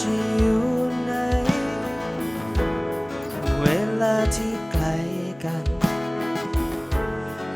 จะอยู่ไหน เวลาที่ไกลกัน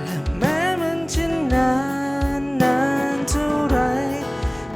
และแม้มันจะนานนานเท่าไร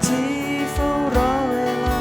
ที่เฝ้ารอเวลา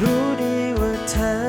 รู้ดีว่าเธอ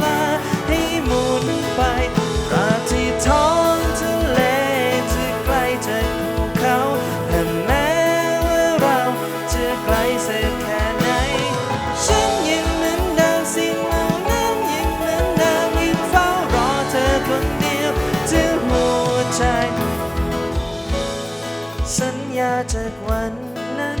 จากวันนั้น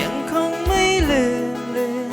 ยังคงไม่ลืมลืม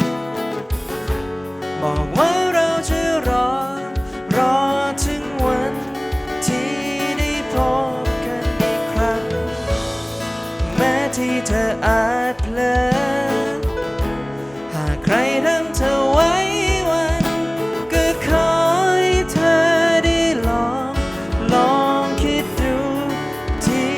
บอกว่าเราจะรอ รอถึงวันที่ได้พบกันอีกครั้ง แม้ที่เธออาจเพลิน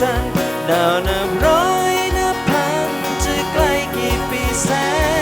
จันทร์ดาวนับร้อยนับพันจะไกลกี่ปีแส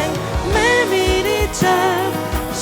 ง แม้ม่ได้เจอ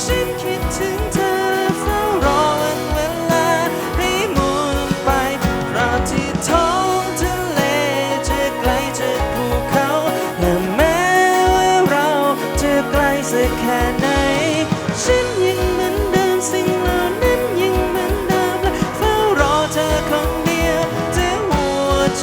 ฉันคิดถึงเธอเฝ้ารอวันเวลาให้หมุนไปราที่ท้องทะเลจะไกลจากภูเขา และแม้ว่าเราจะไกลสักแค่ไหน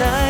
ว